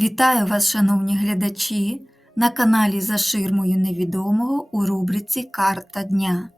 Вітаю вас, шановні глядачі, на каналі За ширмою невідомого у рубриці Карта дня.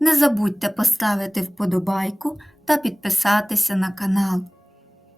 Не забудьте поставити вподобайку та підписатися на канал.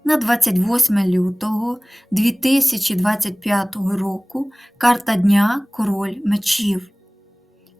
На 28 лютого 2025 року карта дня Король мечів.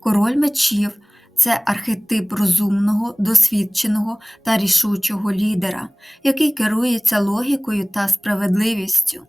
Король мечів це архетип розумного, досвідченого та рішучого лідера, який керується логікою та справедливістю.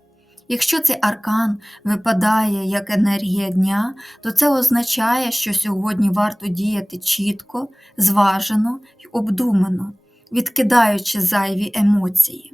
Якщо цей аркан випадає як енергія дня, то це означає, що сьогодні варто діяти чітко, зважено й обдумано, відкидаючи зайві емоції.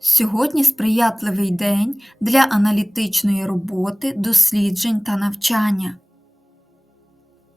Сьогодні сприятливий день для аналітичної роботи, досліджень та навчання.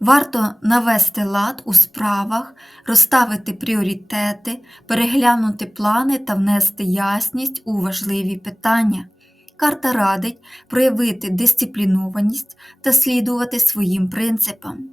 Варто навести лад у справах, розставити пріоритети, переглянути плани та внести ясність у важливі питання. Карта радить проявити дисциплінованість та слідувати своїм принципам.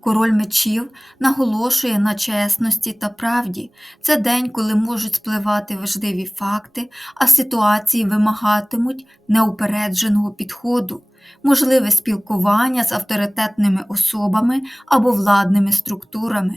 Король мечів наголошує на чесності та правді. Це день, коли можуть спливати важливі факти, а ситуації вимагатимуть неупередженого підходу можливе спілкування з авторитетними особами або владними структурами.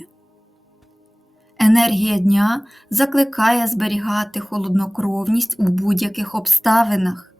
Енергія дня закликає зберігати холоднокровність у будь-яких обставинах.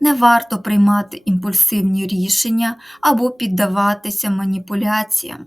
Не варто приймати імпульсивні рішення або піддаватися маніпуляціям.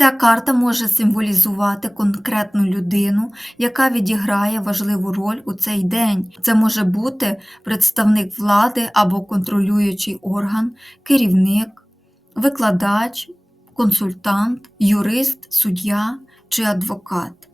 Ця карта може символізувати конкретну людину, яка відіграє важливу роль у цей день. Це може бути представник влади або контролюючий орган, керівник, викладач, консультант, юрист, суддя чи адвокат.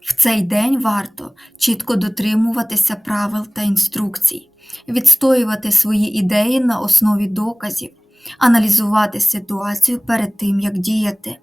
В цей день варто чітко дотримуватися правил та інструкцій, відстоювати свої ідеї на основі доказів аналізувати ситуацію перед тим, як діяти.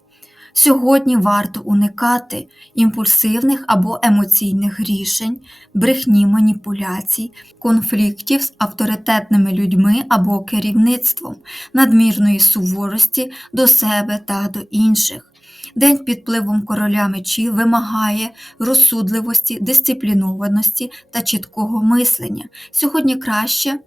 Сьогодні варто уникати імпульсивних або емоційних рішень, брехні маніпуляцій, конфліктів з авторитетними людьми або керівництвом, надмірної суворості до себе та до інших. День під впливом короля мечів вимагає розсудливості, дисциплінованості та чіткого мислення. Сьогодні краще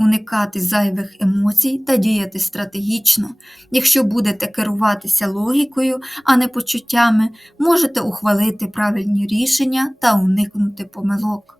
уникати зайвих емоцій та діяти стратегічно. Якщо будете керуватися логікою, а не почуттями, можете ухвалити правильні рішення та уникнути помилок.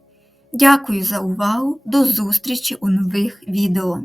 Дякую за увагу! До зустрічі у нових відео!